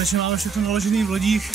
konečně máme všechno naložené v lodích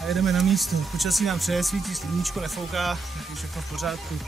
a jedeme na místo. Počasí nám přeje, svítí sluníčko, nefouká, tak je všechno v pořádku.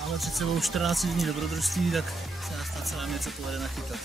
Máme před sebou 14 dní dobrodružství, tak se nás se nám něco povede nachytat.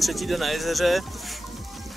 Třetí den na jezeře.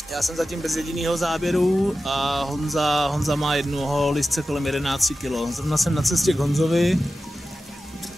Já jsem zatím bez jediného záběru a Honza, Honza má jednoho listce kolem 11 kg. Zrovna jsem na cestě k Honzovi.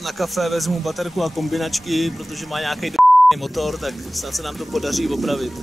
Na kafe vezmu baterku a kombinačky, protože má nějaký motor, tak snad se nám to podaří opravit.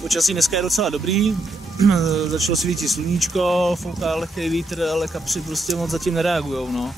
Počasí dneska je docela dobrý, začalo svítit sluníčko, fouká lehký vítr, ale kapři prostě moc zatím nereagujou. No.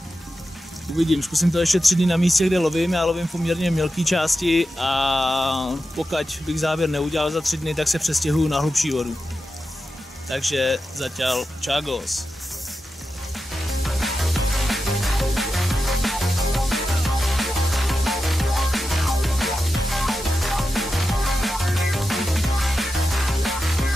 Uvidím, zkusím to ještě tři dny na místě, kde lovím. Já lovím poměrně mělké části a pokud bych závěr neudělal za tři dny, tak se přestěhuju na hlubší vodu. Takže zatím čagos.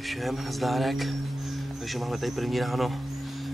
Všem, zdárek. Takže máme tady první ráno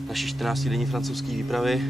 naší 14 denní francouzské výpravy.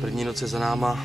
První noc je za náma.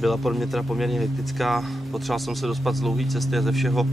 Byla pro mě teda poměrně hektická. Potřeboval jsem se dospat z dlouhé cesty a ze všeho,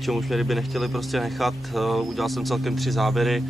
čemu už mě ryby nechtěli prostě nechat. Eh, Udělal jsem celkem tři záběry.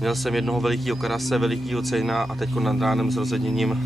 Měl jsem jednoho velikého karase, velikého cejna a teď nad ránem s rozedněním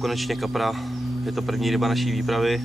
konečně kapra. Je to první ryba naší výpravy.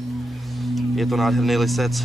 Je to nádherný lisec,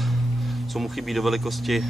co mu chybí do velikosti,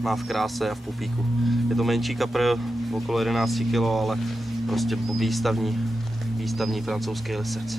má v kráse a v pupíku. Je to menší kapr, okolo 11 kg, ale prostě výstavní, výstavní francouzský lisec.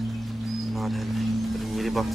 Nádherný. První ryba,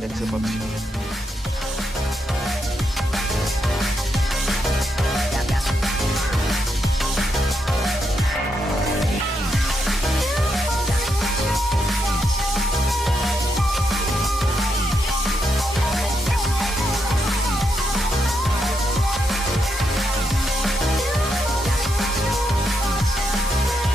jak se patří.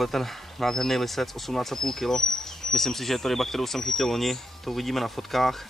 Tenhle ten nádherný lisec 18,5 kg. Myslím si, že je to ryba, kterou jsem chytil loni, to uvidíme na fotkách.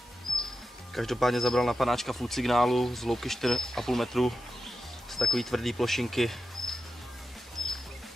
Každopádně zabral na panáčka food signálu z hloubky 4,5 metru z takový tvrdý plošinky.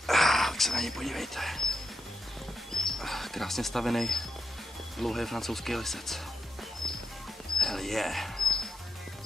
Ah, tak se na něj podívejte. Ah, krásně stavený, dlouhý francouzský lisec. Hell yeah.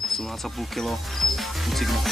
18,5 kg food signál.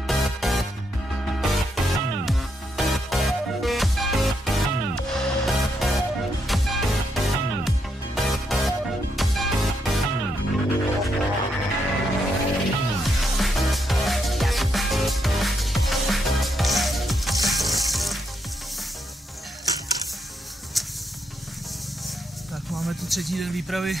Výpravy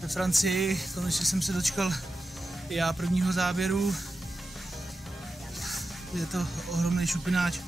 ve Francii. Konečně jsem se dočkal i já prvního záběru. Je to ohromný šupináč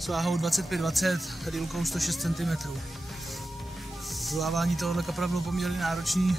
s váhou 25-20 a dílkou 106 cm. Zvolávání tohohle kapra bylo poměrně náročný.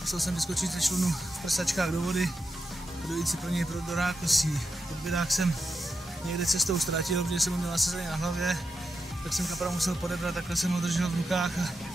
Musel jsem vyskočit ze člunu v prsačkách do vody a dojít si pro něj pro do rákosí. Podběrák jsem někde cestou ztratil, protože jsem ho měl nasazený na hlavě, tak jsem kapra musel podebrat, takhle jsem ho držel v rukách a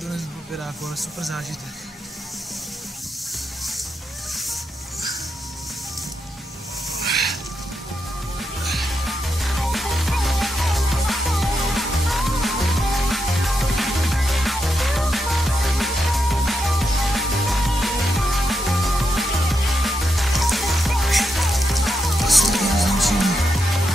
donesl do podběráku, ale super zážitek.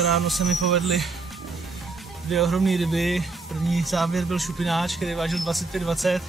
Dneska ráno se mi povedly dvě ohromné ryby. První záběr byl šupináč, který vážil 25-20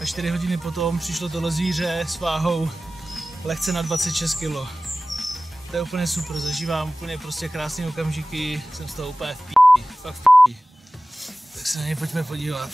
a 4 hodiny potom přišlo tohle zvíře s váhou lehce na 26 kg. To je úplně super, zažívám úplně prostě krásné okamžiky, jsem z toho úplně v pí, fakt v pí. Tak se na ně pojďme podívat.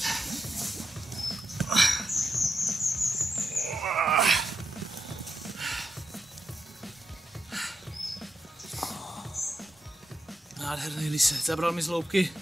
Nádherný lisec. Zabral mi z hloubky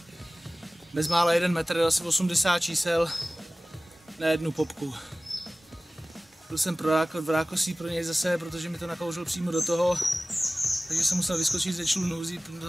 bezmála jeden metr, jsem 80 čísel na jednu popku. Byl jsem pro ráko, v rákosí pro něj zase, protože mi to nakouřil přímo do toho, takže jsem musel vyskočit ze člunu,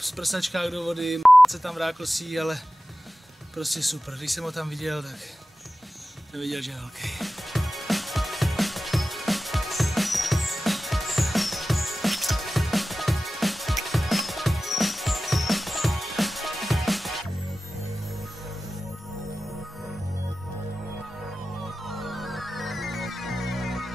z prsačkách do vody, se tam v rákosí, ale Prostě super, když jsem ho tam viděl, tak neviděl, že je velký.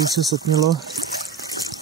Už se setmělo,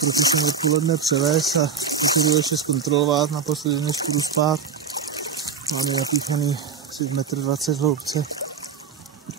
proto jsem odpoledne převez a teď jdu ještě zkontrolovat naposledy, než půjdu spát. Máme napíchaný asi 1,20 m hloubce,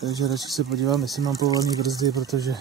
takže radši se podívám, jestli mám povolený brzdy, protože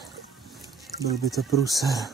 byl by to průser.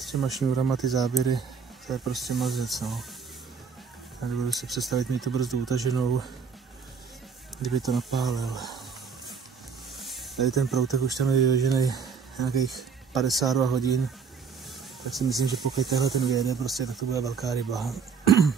S těma šňůrama ty záběry, to je prostě mazec, no. Nebudu si představit mít tu brzdu utaženou, kdyby to napálil. Tady ten proutek už tam je vyvežený nějakých 52 hodin, tak si myslím, že pokud tenhle ten vyjede, prostě tak to bude velká ryba.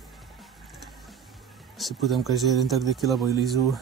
Sypu tam každý jeden tak 2 kg bojlízu.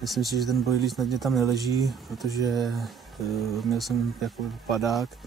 Myslím si, že ten bojlíz na dně tam neleží, protože uh, měl jsem jako padák,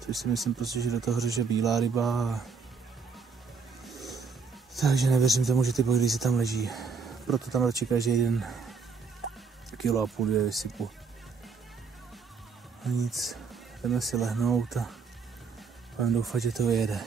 což si myslím prostě, že do toho řeže bílá ryba takže nevěřím tomu, že ty bojlízy tam leží. Proto tam radši každý jeden kilo a půl dvě vysypu. A nic, jdeme si lehnout a budeme doufat, že to vyjede.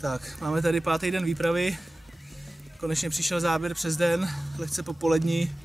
Tak, máme tady pátý den výpravy. Konečně přišel záběr přes den, lehce popolední.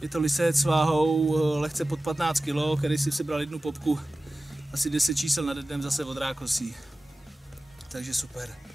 Je to lisec s váhou eh, lehce pod 15 kg, který si sebral jednu popku. Asi 10 čísel nad dnem zase od rákosí. Takže super.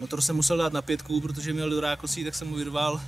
Motor jsem musel dát na pětku, protože měl do rákosí, tak jsem mu vyrval.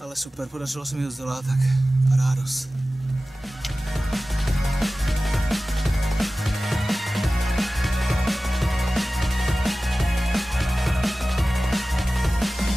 Ale super, podařilo se mi ho zdolat, tak parádos.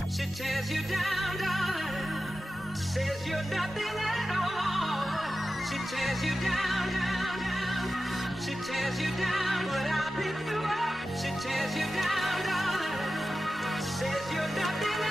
She tears you down, down, down, down. Down, but pick you up. She tears you down, darling. She tears you down, down,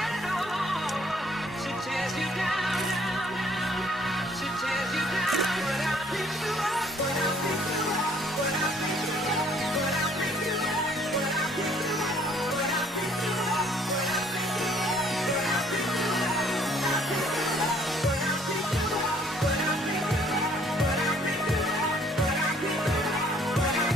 down. She tears you down, but I'll pick you up.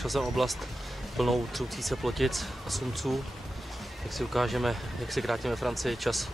Našel jsem oblast plnou třoucí se plotic a sumců. Jak si ukážeme, jak se krátíme Francii čas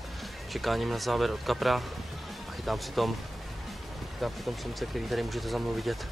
čekáním na závěr od kapra. A chytám si tom, chytám si tom sumce, který tady můžete za mnou vidět.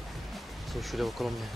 Jsou všude okolo mě.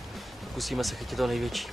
Pokusíme se chytit to největší.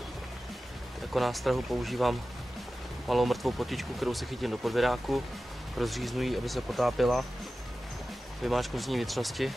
Jako nástrahu používám malou mrtvou plotičku, kterou se chytím do podvěráku. Rozříznu ji, aby se potápila. Vymáčknu z ní většnosti,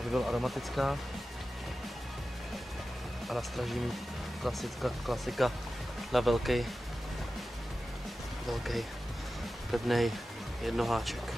aby byla aromatická. A nastražím klasická, klasika na velký, velký pevný jednoháček.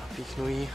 Napíchnu ji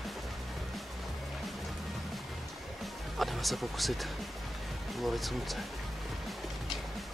a jdeme se pokusit ulovit sumce.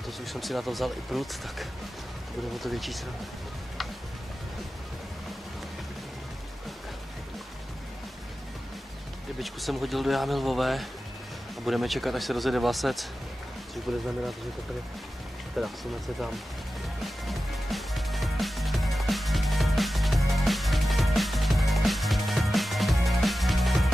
A to, už jsem si na to vzal i prut, tak to bude o to větší sranda. Rybičku jsem hodil do jámy lvové budeme čekat, až se rozjede vlasec, což bude znamenat, že to tady, teda sumec je tam.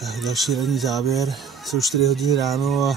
Tak další ranní záběr, jsou 4 hodiny ráno a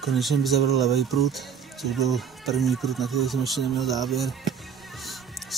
konečně mi zavřel levý prut, což byl první prut, na který jsem ještě neměl záběr.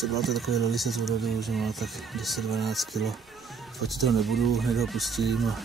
Byla to takový lisec vododu, že má tak 10-12 kg. Fotit to nebudu, hned ho pustím a...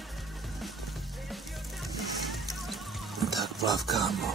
Tak plávkám,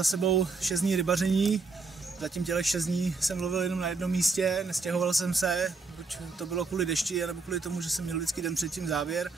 za sebou 6 dní rybaření. Zatím těle 6 dní jsem lovil jenom na jednom místě, nestěhoval jsem se, buď to bylo kvůli dešti, nebo kvůli tomu, že jsem měl vždycky den předtím záběr,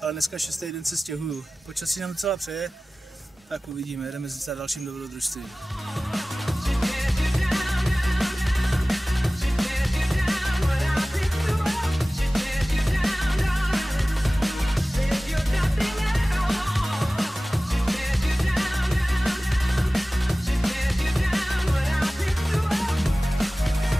ale dneska šestý den se stěhuju. Počasí nám docela přeje, tak uvidíme, jdeme za dalším dobrodružstvím.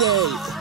At all.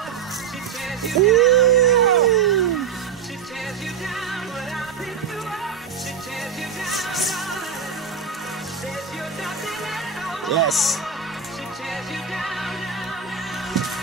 Yes!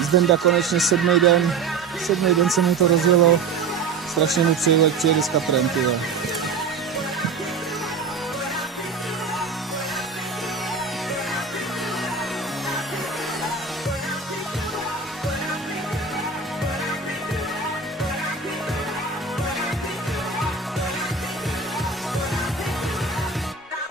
Zdenda konečně sedmý den, sedmý den se mu to rozjelo. Strašně mu přeju, ať přijede s kaprem, ty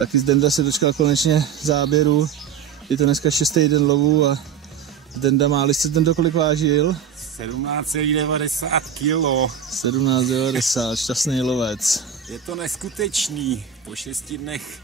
Taky Zdenda se dočkal konečně záběru. Je to dneska šestý den lovu a Zdenda má list, Zdendo kolik vážil? 17,90 kg. 17,90, šťastný lovec. Je to neskutečný. Po šesti dnech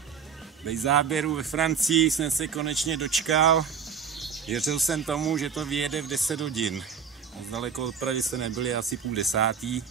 bez záběru ve Francii jsem se konečně dočkal. Věřil jsem tomu, že to vyjede v 10 hodin. Moc daleko od Prahy jste nebyli asi půl desátý.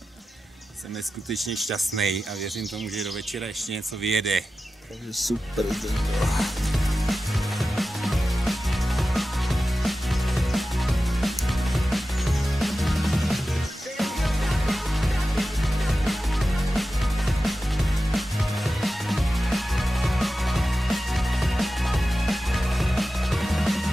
Jsem neskutečně šťastný a věřím tomu, že do večera ještě něco vyjede. Takže super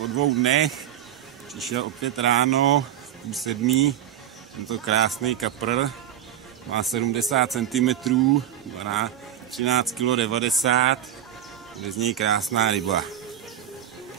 Zdendo. dvou dnech. Přišel opět ráno, v půl sedmí. Tento krásný kapr. Má 70 cm, 13 kg 90 Bude z něj krásná ryba.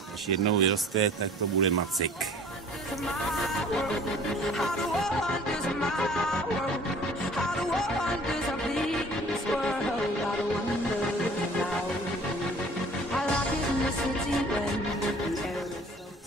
Když jednou vyroste, tak to bude macek. How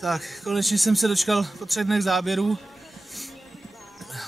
Tak, konečně jsem se dočkal po třech dnech záběrů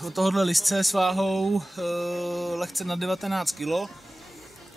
od tohohle listce s váhou e, lehce na 19 kg.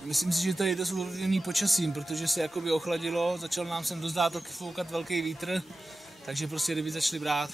Myslím si, že to je dost ovlivněný počasím, protože se jakoby ochladilo, začal nám sem do zátoky foukat velký vítr, takže prostě ryby začaly brát.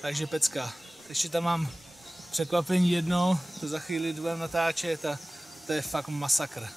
Takže pecka. Ještě tam mám překvapení jedno, to za chvíli budeme natáčet a to je fakt masakr.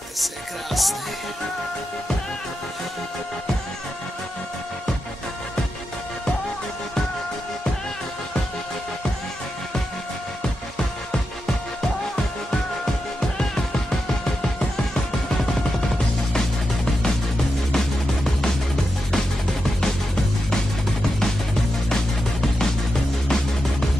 Dejte se, krásný.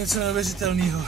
Něco neuvěřitelného.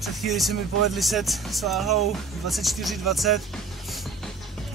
Před chvíli se mi povedli set s váhou 24-20.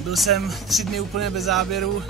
Byl jsem tři dny úplně bez záběru,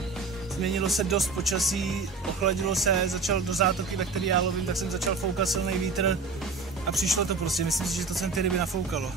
změnilo se dost počasí, ochladilo se, začal do zátoky, ve který já lovím, tak jsem začal foukat silný vítr a přišlo to prostě. Myslím si, že to jsem ty ryby nafoukalo.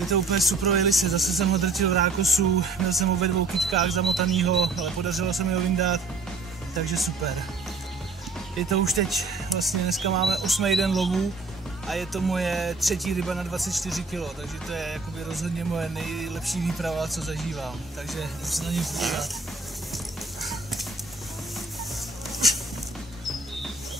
Je to úplně super lise, zase jsem ho drtil v rákosu, měl jsem ho ve dvou kytkách zamotanýho, ale podařilo se mi ho vyndat, takže super. Je to už teď, vlastně dneska máme 8. den lovu a je to moje třetí ryba na 24 kg, takže to je jakoby rozhodně moje nejlepší výprava, co zažívám. Takže jdem se na ně podívat.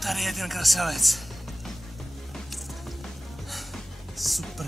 Tady je ten krasavec. Super.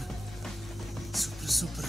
Super, super.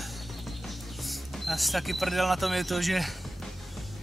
Asi taky prdel na tom je to, že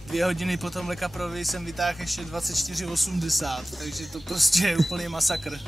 dvě hodiny po tomhle kaprovi jsem vytáhl ještě 24,80, takže to prostě je úplný masakr.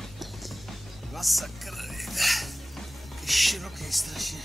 Masakr, je široký strašně.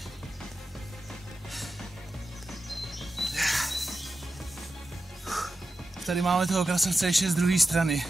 Tady máme toho krasavce ještě z druhé strany.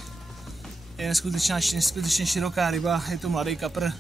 Je neskutečná, neskutečně široká ryba, je to mladý kapr,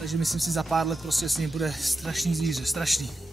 takže myslím si za pár let prostě s ním bude strašný zvíře, strašný.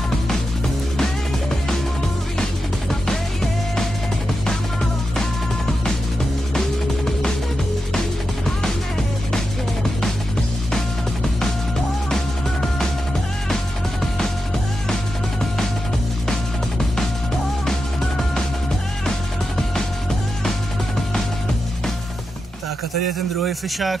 Tak a tady je ten druhý fišák,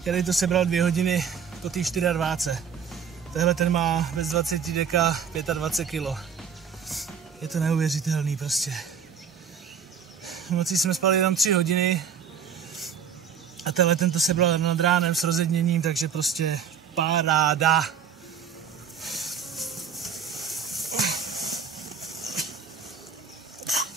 který to sebral dvě hodiny po té 24. Tenhle ten má bez 20 deka 25 kg. Je to neuvěřitelný prostě. V noci jsme spali jenom 3 hodiny a tenhle ten to sebral nad ránem s rozedněním, takže prostě paráda.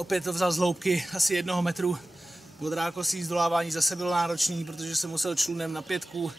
Opět to vzal z hloubky asi jednoho metru. Od rákosí zdolávání zase bylo náročný, protože jsem musel člunem na pětku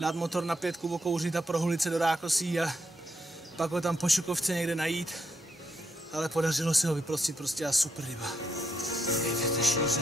dát motor na pětku, okouřit a prohulit se do rákosí a pak ho tam po šukovce někde najít. Ale podařilo se ho vyprostit prostě a super ryba. Dejte šíře.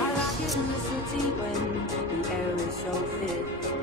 I in the city when the air is so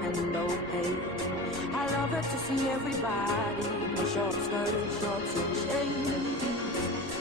and. I love it to see everybody in short skirts, shorts and shades.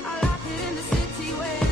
I like it in the city when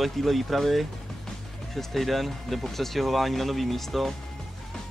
úlovek téhle výpravy. Šestý den, jde po přestěhování na nový místo.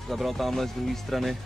Zabral tamhle z druhé strany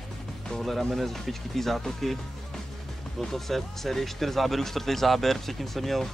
tohle ramene ze špičky té zátoky. Bylo to se, série čtyř záběrů, čtvrtý záběr, předtím jsem měl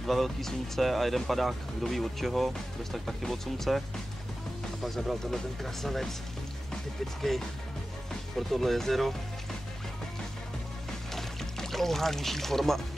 dva velký slunce a jeden padák, kdo ví od čeho, bez tak taky od slunce. A pak zabral tenhle ten krasavec, typický pro tohle jezero. Dlouhá nižší forma.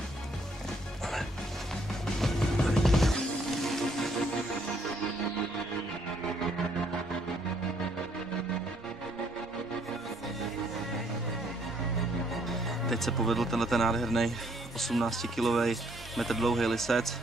Povedl tenhle ten nádherný 18 kg metr dlouhý lisec.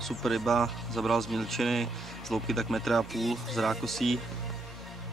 Super ryba, zabral z mělčiny, z loupky tak metra a půl, z rákosí.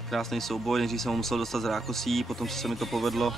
Krásný souboj, nejdřív jsem ho musel dostat z rákosí, potom co se mi to povedlo,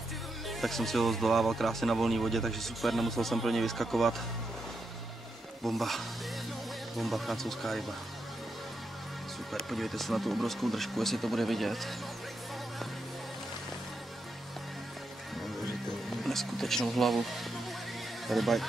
tak jsem si ho zdolával krásně na volné vodě, takže super, nemusel jsem pro ně vyskakovat. Bomba, bomba francouzská ryba. Super, podívejte se na tu obrovskou držku, jestli to bude vidět. Neskutečnou hlavu. Ryba je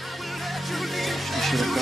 široká.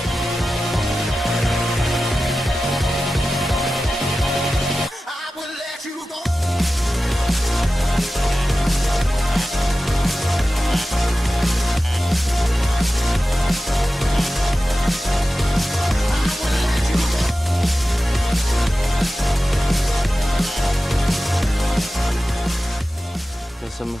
Jsem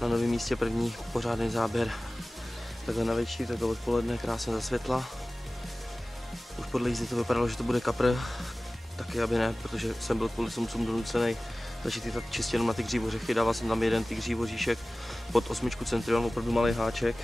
na novém místě první pořádný záběr. Takhle na večer, takhle odpoledne, krásně zasvětla. Už podle jízdy to vypadalo, že to bude kapr, taky aby ne, protože jsem byl kvůli sumcům donucený začít jít čistě jenom na ty ořechy. Dával jsem tam jeden tygří oříšek pod osmičku centrion, opravdu malý háček.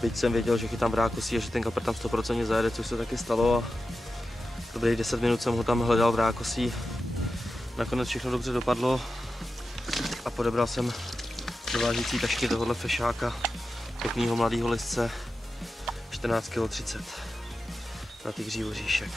Byť jsem věděl, že chytám rákosí a že ten kapr tam 100% zajede, což se taky stalo. A dobrých 10 minut jsem ho tam hledal v rákosí. Nakonec všechno dobře dopadlo a podebral jsem dovážící tašky tohohle fešáka, pěknýho mladého listce, 14 kg 30 na tygří oříšek.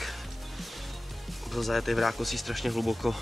Byl zajetý v rákosí strašně hluboko,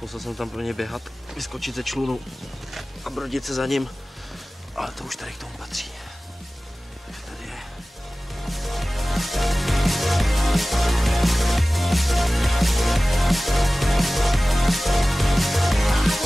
musel jsem tam pro ně běhat, vyskočit ze člunu a brodit se za ním, ale to už tady k tomu patří. Takže tady je. kg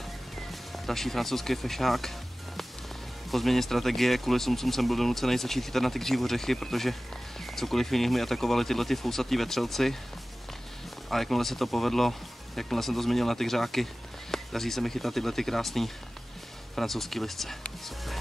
další francouzský fešák. Po změně strategie kvůli sumcům jsem byl donucený začít chytat na ty křívořechy, protože cokoliv jiného mi atakovali tyhle ty fousatý vetřelci. A jakmile se to povedlo, jakmile jsem to změnil na ty křáky, daří se mi chytat tyhle ty krásný francouzský listce. Super.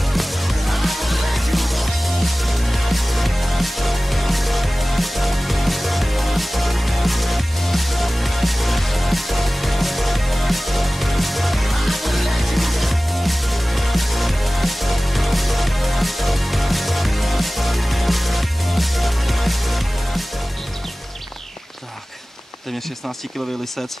15 kilový lisec,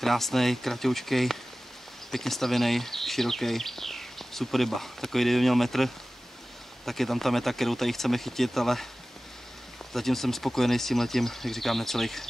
krásný, kratoučkej, pěkně stavěný, široký, super ryba. Takový, kdyby měl metr, tak je tam ta meta, kterou tady chceme chytit, ale zatím jsem spokojený s tím letím, jak říkám, necelých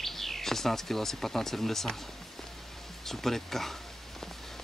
16 kg, asi 15,70. Super rybka.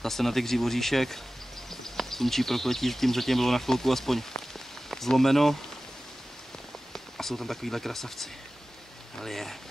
Zase na ty křívoříšek. Slunčí prokletí, tím zatím bylo na chvilku aspoň zlomeno. A jsou tam takovýhle krasavci. Ale je.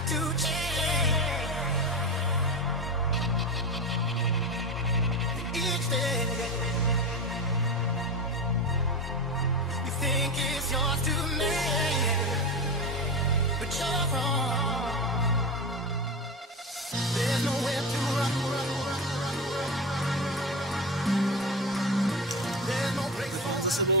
Za sebou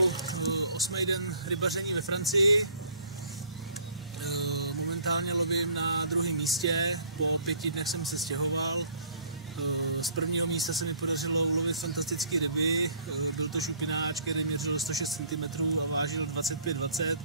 osmý den rybaření ve Francii. Momentálně lovím na druhém místě, po pěti dnech jsem se stěhoval. Eh, Z prvního místa se mi podařilo ulovit fantastické ryby. Eh, Byl to šupináč, který měřil 106 cm a vážil 25-20.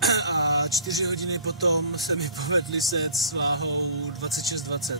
A čtyři hodiny potom se mi povedli set s váhou 26-20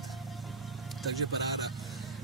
takže paráda.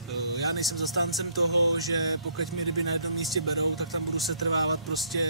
Eh, Já nejsem zastáncem toho, že pokud mi ryby na jednom místě berou, tak tam budu se trvávat prostě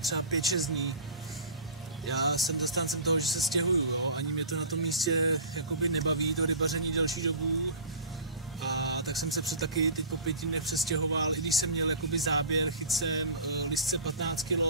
třeba 5-6 dní. Já jsem zastáncem toho, že se stěhuju, jo? ani mě to na tom místě jakoby nebaví, to rybaření další dobu. A tak jsem se před taky teď po pěti dnech přestěhoval, i když jsem měl jakoby záběr, chyt jsem eh, listce 15 kg,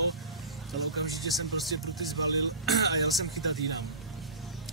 ale okamžitě jsem prostě pruty zbalil a jel jsem chytat jinam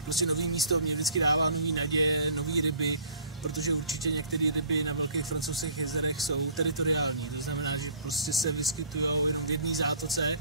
prostě nový místo mě vždycky dává nový naděje, nový ryby, protože určitě některé ryby na velkých francouzských jezerech jsou teritoriální, to znamená, že prostě se vyskytují jenom v jedné zátoce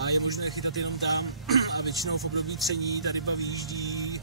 a je možné chytat jenom tam. A většinou v období tření ta ryba vyjíždí,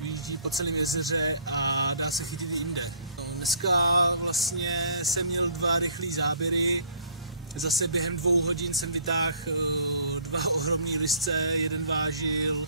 vyjíždí po celém jezeře a dá se chytit i jinde. No, Dneska vlastně jsem měl dva rychlé záběry, zase během dvou hodin jsem vytáhl eh, dva ohromné lisce, jeden vážil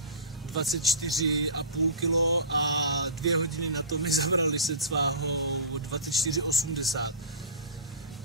24,5 kg a dvě hodiny na to mi zabrali se s váhou 24,80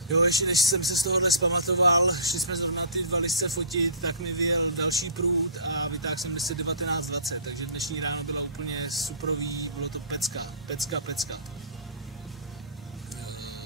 Jo, ještě než jsem se z tohohle zpamatoval, šli jsme zrovna ty dva lisce fotit, tak mi vyjel další průd a vytáhl jsem lisce 19,20, takže dnešní ráno bylo úplně suprový, bylo to pecka, pecka, pecka.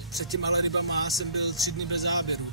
Před těma rybama jsem byl tři dny bez záběru.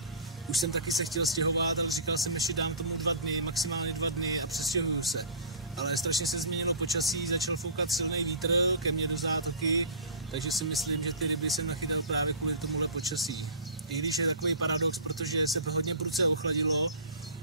Už jsem taky se chtěl stěhovat, ale říkal jsem, ještě dám tomu dva dny, maximálně dva dny a přestěhuju se. Ale strašně se změnilo počasí, začal foukat silný vítr ke mně do zátoky, takže si myslím, že ty ryby jsem nachytal právě kvůli tomuhle počasí. I když je takový paradox, protože se hodně prudce ochladilo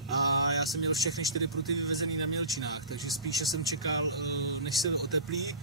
a já jsem měl všechny čtyři pruty vyvezený na mělčinách, takže spíše jsem čekal, eh, než se oteplí,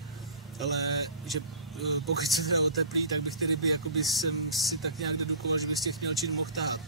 ale že eh, pokud se teda oteplí, tak bych ty ryby jakoby jsem si tak nějak dedukoval, že bych z těch mělčin mohl tahat.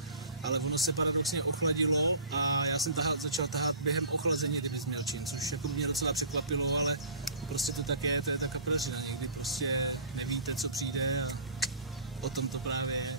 Ale ono se paradoxně ochladilo a já jsem tahat, začal tahat během ochlazení ryby z mělčin, což jako mě docela překvapilo, ale prostě to tak je, to je ta kapelřina. Někdy prostě nevíte, co přijde a o tom to právě je.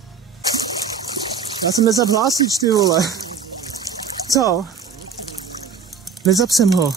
Já jsem nezap hlásič, ty vole. Co? Nezap jsem ho.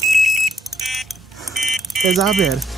To je záběr.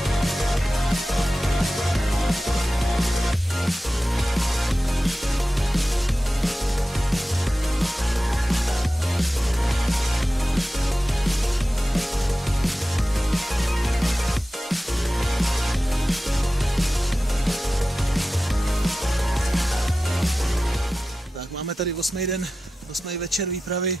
Máme tady osmý den, osmý večer výpravy.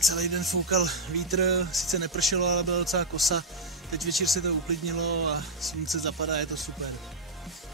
Celý den foukal vítr, sice nepršelo, ale byla docela kosa. Teď večer se to uklidnilo a slunce zapadá, je to super.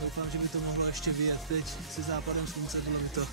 Doufám, že by to mohlo ještě vyjet teď se západem slunce, bylo by to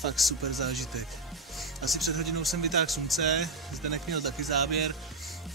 fakt super zážitek. Asi před hodinou jsem vytáhl slunce, Zdenek měl taky záběr,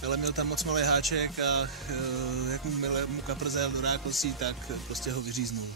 ale měl tam moc malý háček a eh, jak mu, mu kapr zajel do rákosí, tak prostě ho vyříznul.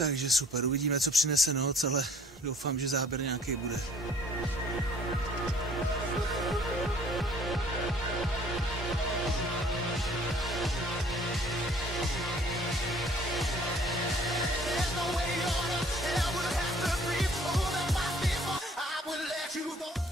Takže super, uvidíme, co přinese noc, ale doufám, že záběr nějaký bude.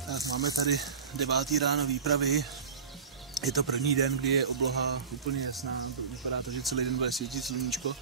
Tak máme tady devátý ráno výpravy. Je to první den, kdy je obloha úplně jasná, vypadá to, že celý den bude svítit sluníčko.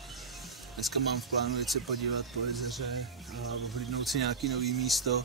Dneska mám v plánu jet se podívat po jezeře a ohlídnout si nějaký nový místo,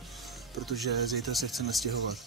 protože zítra se chceme stěhovat.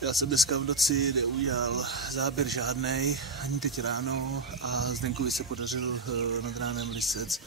Já jsem dneska v noci neudělal záběr žádnej, ani teď ráno a Zdenkovi se podařil eh, nad ránem lisec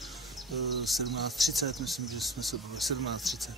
eh, 17.30, myslím, že jsme se bavili 17.30.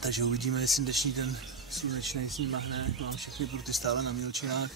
Takže uvidíme, jestli dnešní den slunečný snímahne, mám všechny pruty stále na mílčinách.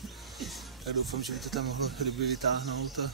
Tak doufám, že by to tam mohlo ryby vytáhnout a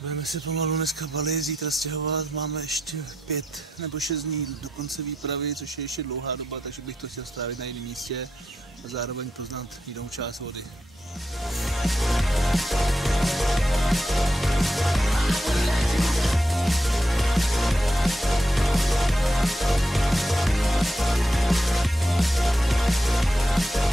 budeme se pomalu dneska balit, zítra stěhovat. Máme ještě pět nebo šest dní do konce výpravy, což je ještě dlouhá doba, takže bych to chtěl strávit na jiném místě a zároveň poznat jinou část vody.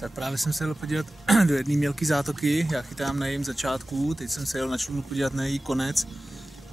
Tak právě jsem se jel podívat do jedné mělké zátoky, já chytám na jejím začátku, teď jsem se jel na člunu podívat na její konec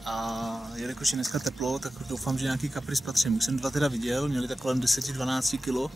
a jelikož je dneska teplo, tak doufám, že nějaký kapry spatřím. Už jsem dva teda viděl, měli tak kolem 10-12 kg,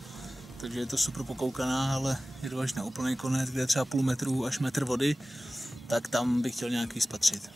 takže je to super pokoukaná, ale jedu až na úplný konec, kde je třeba půl metru až metr vody, tak tam bych chtěl nějaký spatřit.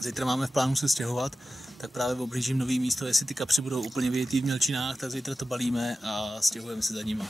Zítra máme v plánu se stěhovat, tak právě obhlížím nový místo, jestli ty kapři budou úplně vyjetý v mělčinách, tak zítra to balíme a stěhujeme se za nima.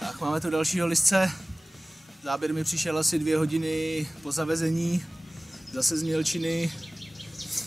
Tak máme tu dalšího listce. Záběr mi přišel asi dvě hodiny po zavezení, zase z Mělčiny.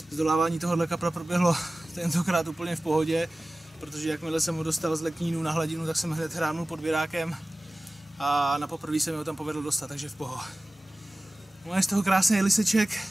Zdolávání tohohle kapra proběhlo tentokrát úplně v pohodě, protože jakmile jsem ho dostal z leknínu na hladinu, tak jsem hned hrámnul pod virákem a na poprvé se mi ho tam povedlo dostat, takže v poho. Máme z toho krásný liseček,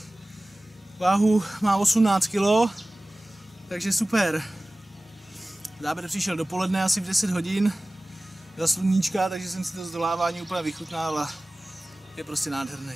váhu má 18 kg, takže super. Záběr přišel dopoledne asi v 10 hodin, za sluníčka, takže jsem si to zdolávání úplně vychutnal a je prostě nádherný.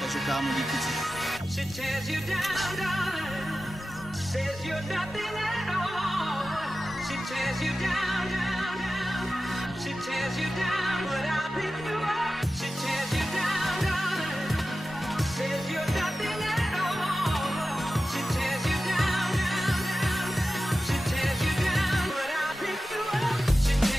Takže kámo, díky ti. She tears you down, darling. Says you're nothing at all.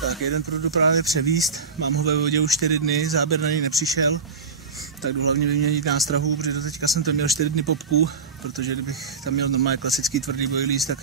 Tak jeden produkt právě převíst, mám ho ve vodě už 4 dny, záběr na něj nepřišel, tak jdu hlavně vyměnit nástrahu, protože do teďka jsem to měl 4 dny popku, protože kdybych tam měl normálně klasický tvrdý boilies, tak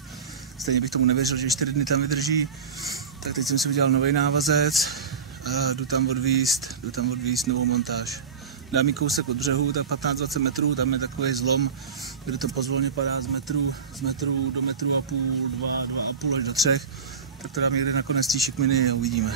stejně bych tomu nevěřil, že 4 dny tam vydrží. Tak teď jsem si udělal nový návazec a jdu tam odvíst, jdu tam odvíst novou montáž. Dám jí kousek od břehu, tak 15-20 metrů, tam je takový zlom, kde to pozvolně padá z metru, z metru do metru a půl, dva, dva a půl až do třech. Tak to dám někde na konec té šikminy a uvidíme.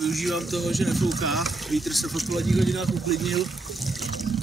Využívám toho, že nefouká, vítr se v odpoledních hodinách uklidnil,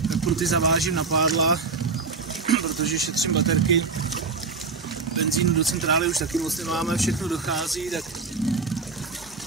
tak pro ty zavážím na pádla, protože šetřím baterky. Benzínu do centrály už taky moc nemáme, všechno dochází, tak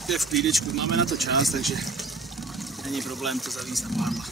je v klídečku, máme na to čas, takže není problém to zavíst na pádla.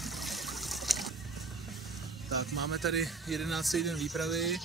Tak máme tady 11. den výpravy.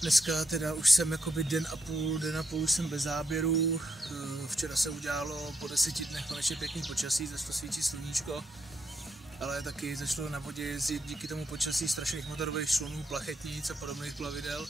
Dneska teda už jsem jakoby den a půl, den a půl jsem bez záběru. Včera se udělalo po deseti dnech konečně pěkný počasí, zase to svítí sluníčko. Ale taky začalo na vodě jezdit díky tomu počasí strašných motorových člunů, plachetnic a podobných plavidel.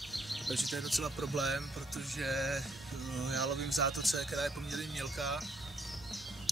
Takže to je docela problém, protože eh, já lovím v zátoce, která je poměrně mělká.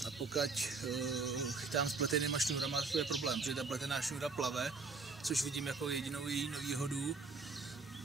A pokud uh, chytám s pletenýma šňůrama, to je problém, protože ta pletená šňůra plave, což vidím jako jedinou její nevýhodu.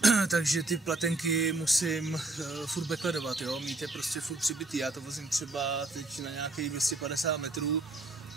Takže ty pletenky musím uh, furt bekledovat, jo, mít je prostě furt přibitý. Já to vozím třeba teď na nějakých 250 metrů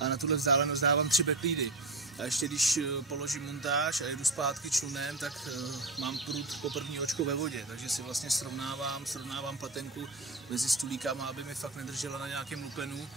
a na tuhle vzdálenost dávám tři beklídy. A ještě když eh, položím montáž a jedu zpátky člunem, tak uh, mám prut po první očko ve vodě, takže si vlastně srovnávám, srovnávám pletenku mezi stulíkama, aby mi fakt nedržela na nějakém lupenu,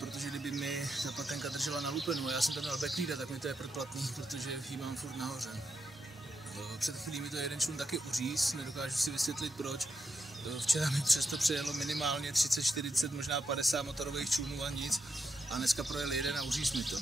protože kdyby mi ta pletenka držela na lupenu a já jsem tam měl backlída, tak mi to je předplatný, protože ji mám furt nahoře. Eh, Před chvílí mi to jeden člun taky uříz, nedokážu si vysvětlit proč. Včera mi přesto přejelo minimálně 30, 40, možná 50 motorových člunů a nic. A dneska projel jeden a uříz mi to.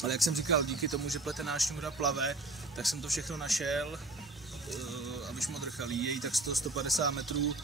Ale jak jsem říkal, díky tomu, že pletená šňůra plave, tak jsem to všechno našel, eh, aby šmodrchalí. Její tak 100, 150 metrů,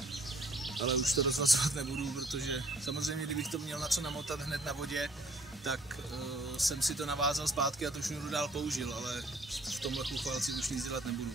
ale už to rozvazovat nebudu, protože samozřejmě, kdybych to měl na co namotat hned na vodě, tak uh, jsem si to navázal zpátky a tu šňůru dál použil, ale v tomhle chluchalci už nic dělat nebudu.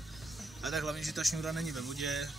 A tak hlavně, že ta šňůra není ve vodě,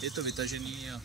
je to vytažený a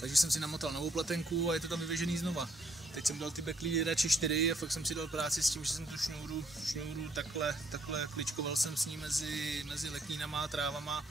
takže jsem si namotal novou pletenku a je to tam vyvěžený znova. Teď jsem dal ty beklí radši 4 a fakt jsem si dal práci s tím, že jsem tu šňůru, šňůru takhle, takhle kličkoval jsem s ní mezi, mezi leknínama a trávama,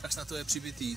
tak na to je přibitý.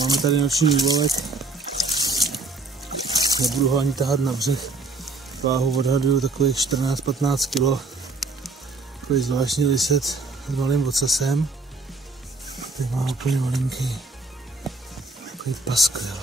Máme tady noční úlovek. Nebudu ho ani tahat na břeh. Váhu odhaduju takových 14-15 kg. Takový zvláštní lisec s malým ocasem. Teď má úplně malinký. Takový paskvěl.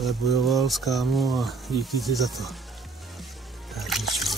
Ale bojoval s kámo a díky ti za to. Tak čus.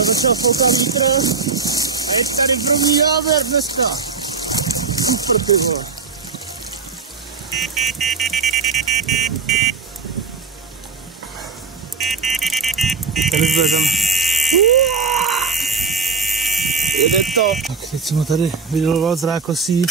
Zrovna začal foukat vítr a je tady první záběr dneska. Super ty vole. Tady vlezem. Jede to. Tak teď jsem ho tady vydoloval z rákosí.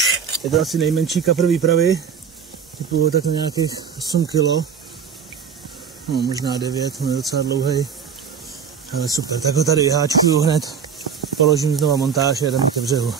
Je to asi nejmenší kapr výpravy. Typu tak na nějakých 8 kg. No, možná 9, on je docela dlouhý. Ale super, tak ho tady vyháčkuju hned. Položím znova montáž a jedeme ke břehu.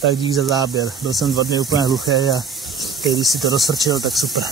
Tak dík za záběr. Byl jsem dva dny úplně hluchý a teď, když si to rozsrčil, tak super.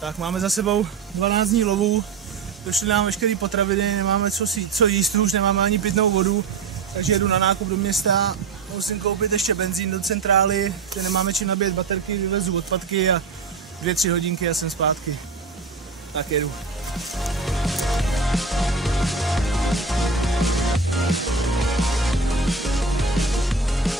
Tak máme za sebou 12 dní lovu. Došly nám veškeré potraviny, nemáme co, si, co jíst, už nemáme ani pitnou vodu. Takže jedu na nákup do města, musím koupit ještě benzín do centrály, kde nemáme čím nabíjet baterky, vyvezu odpadky a dvě, tři hodinky a jsem zpátky. Tak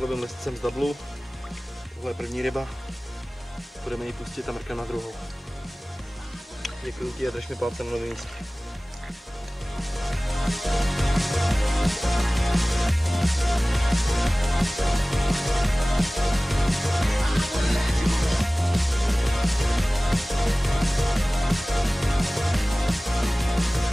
s 15 kilovým listcem z dablu. Tohle je první ryba. Budeme ji pustit a mrkneme na druhou. Děkuji ti a drž mi palce na nový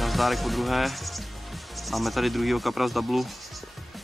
nazdárek po druhé. Máme tady druhýho kapra z dublu.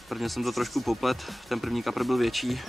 Prvně jsem to trošku poplet, ten první kapr byl větší,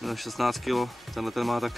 měl 16 kg, tenhle ten má tak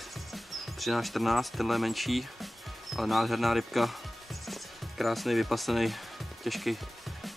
13-14, tenhle je menší, ale nádherná rybka, krásný, vypasený, těžký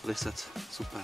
lisec, super.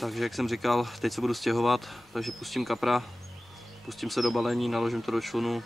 Takže jak jsem říkal, teď se budu stěhovat, takže pustím kapra, pustím se do balení, naložím to do člunu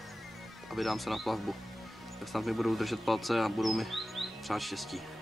a vydám se na plavbu. Tak snad mi budou držet palce a budou mi přát štěstí.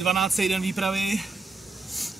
12. den výpravy.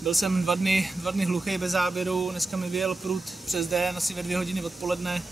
Byl jsem dva dny, dva dny hluchý bez záběru, dneska mi vyjel prut přes den, asi ve dvě hodiny odpoledne.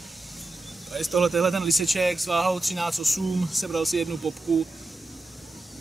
A je z tohle tenhle ten liseček s váhou 13,8, sebral si jednu popku.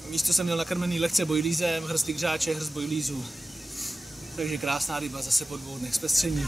Místo jsem měl nakrmený lehce bojlízem, hrst hřáče, hrst bojlízu. Takže krásná ryba zase po dvou dnech zpestření.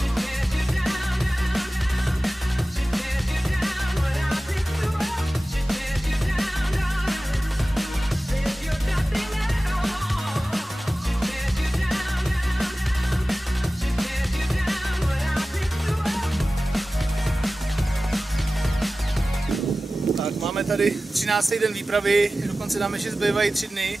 13. den výpravy, dokonce nám ještě zbývají tři dny,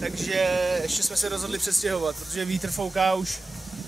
takže ještě jsme se rozhodli přestěhovat, protože vítr fouká už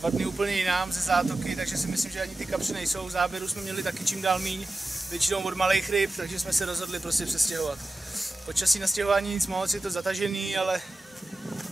dva dny úplně jinám ze zátoky, takže si myslím, že ani ty kapři nejsou. V záběru jsme měli taky čím dál míň, většinou od malých ryb, takže jsme se rozhodli prostě přestěhovat. Počasí na stěhování nic moc, je to zatažený, ale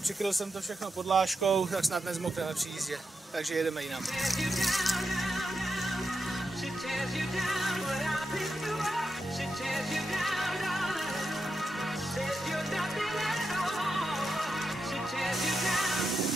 přikryl jsem to všechno podláškou, tak snad nezmokneme při jízdě. Takže jedeme jinam. She tears you down,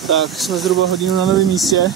Tak jsme zhruba hodinu na novém místě.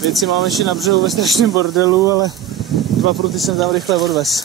Věci máme ještě na břehu ve strašném bordelu, ale dva pruty jsem tam rychle odvez.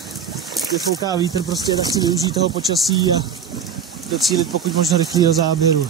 Když fouká vítr, prostě tak chci využít toho počasí a docílit pokud možno rychlého záběru.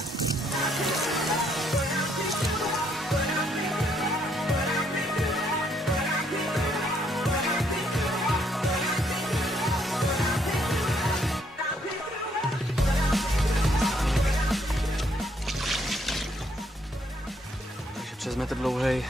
Metr dlouhý,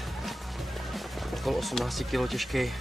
okolo 18 kg těžký,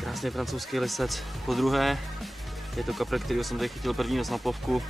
krásný francouzský lisec. Po druhé, je to kapr, který jsem tady chytil první noc na plovku.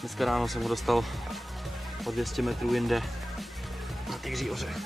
Dneska ráno jsem ho dostal o 200 metrů jinde na Tygří ořech.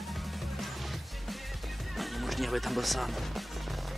Není možný, aby tam byl sám.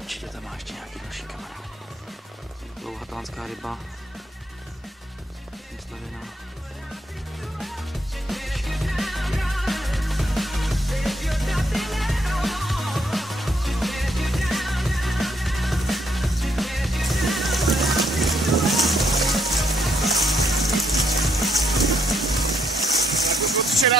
Určitě tam má ještě nějaký další kamarád. Dlouhatánská ryba.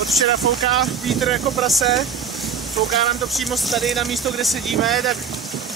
Od včera fouká vítr jako prase. Fouká nám to přímo tady na místo, kde sedíme, tak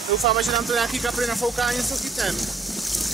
doufáme, že nám to nějaký kapry nafouká něco chytnem.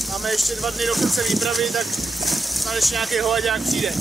Máme ještě dva dny do konce výpravy, tak snad ještě nějaký hovaďák přijde.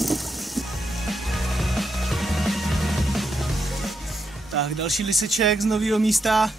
Tak, další liseček z nového místa.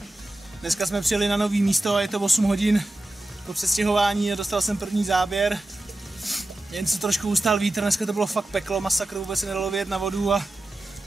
Dneska jsme přijeli na nový místo a je to 8 hodin po přestěhování a dostal jsem první záběr. Jen se trošku ustal vítr, dneska to bylo fakt peklo, masakr, vůbec se nedalo vyjet na vodu a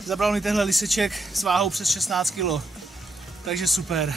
zabral mi tenhle liseček s váhou přes 16 kg. Takže super.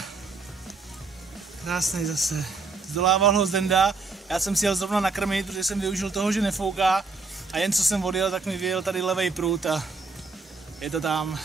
Krásný zase. Zdolával ho Zdenda, já jsem si jel zrovna nakrmit, protože jsem využil toho, že nefouká a jen co jsem odjel, tak mi vyjel tady levej prut a je to tam.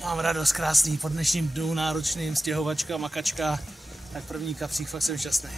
Mám radost krásný po dnešním dnu náročným, stěhovačka, makačka, tak první kapřík, fakt jsem šťastný.